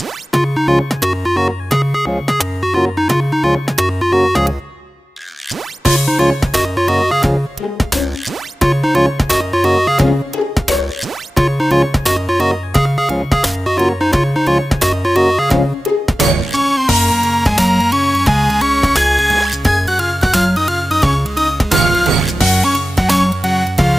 What?